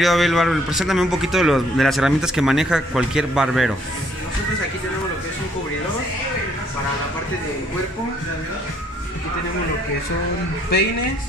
Querido Abel Barbero, preséntame un poquito de, las herramientas que maneja cualquier barbero. Nosotros aquí tenemos lo que es un cubridor para la parte del cuerpo. Aquí tenemos lo que son peines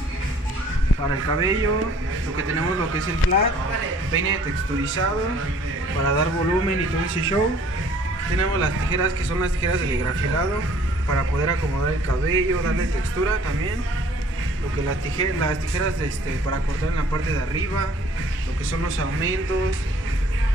para el cabello. Lo que tenemos lo que es el flat, peine texturizado para dar volumen y todo ese show. Aquí tenemos las tijeras que son las tijeras de grafilado para poder acomodar el cabello, darle textura también. Lo que las tijeras, las tijeras este, para cortar en la parte de arriba, lo que son los aumentos,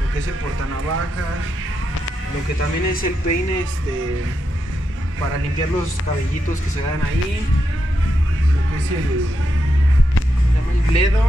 lo que es el portanavajas, lo que también es el peine este, para limpiar los cabellitos que se dan ahí, lo que es el, el bledo.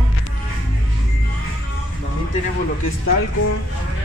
También tenemos lo que es talco,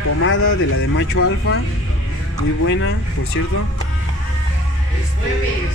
pomada de la de macho alfa, muy buena, por cierto. Este,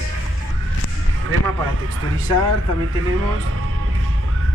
crema para texturizar, también tenemos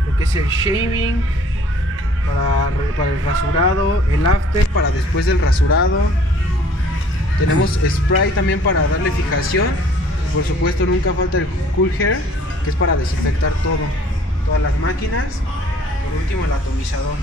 lo que es el shaving para, el rasurado, el after para después del rasurado. Tenemos spray también para darle fijación. Por supuesto nunca falta el cool hair, que es para desinfectar todo, todas las máquinas. Por último el atomizador.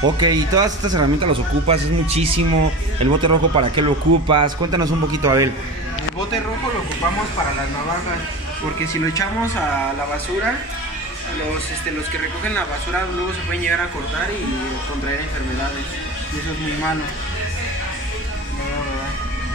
Ok, y todas estas herramientas las ocupas, es muchísimo. El bote rojo, ¿para qué lo ocupas? Cuéntanos un poquito, Abel. El bote rojo lo ocupamos para las navajas, porque si lo echamos a la basura, los, este, los que recogen la basura luego se pueden llegar a cortar y contraer enfermedades. Y eso es muy malo.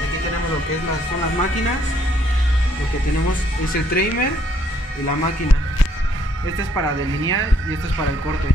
Aquí tenemos lo que es las, son las máquinas. Lo que tenemos es el trimmer y la máquina. Este es para delinear y este es para el corte.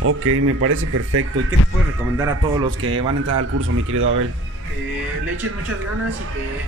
Ok, me parece perfecto. ¿Y qué le puedes recomendar a todos los que van a entrar al curso, mi querido Abel? que le echen muchas ganas y que,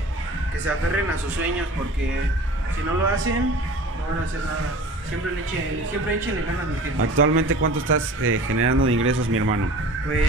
que se aferren a sus sueños porque si no lo hacen no van a hacer nada. Siempre le echen, siempre ganas mi gente. Actualmente, ¿cuánto estás eh, generando de ingresos, mi hermano? Pues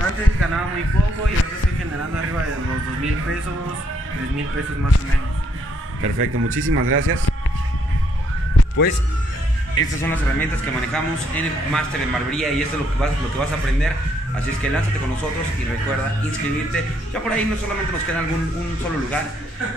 antes ganaba muy poco y ahorita estoy generando arriba de los dos mil pesos, tres mil pesos más o menos. Perfecto, muchísimas gracias. Pues estas son las herramientas que manejamos en el máster en barbería y esto es lo que vas, lo que vas a aprender. Así es que lánzate con nosotros y recuerda inscribirte. Ya por ahí no solamente nos queda algún un solo lugar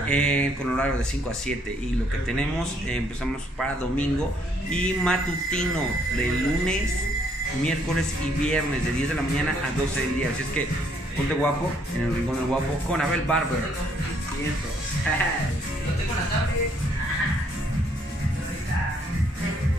eh, con horario de 5 a 7 y lo que tenemos eh, empezamos para domingo y matutino de lunes, miércoles y viernes de 10 de la mañana a 12 del día. Así es que ponte guapo en el rincón del guapo con Abel Barber.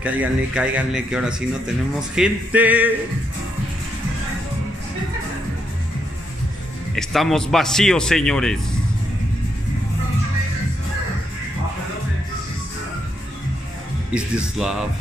Cáiganle, cáiganle, que ahora sí no tenemos gente. Estamos vacíos, señores. Is this love?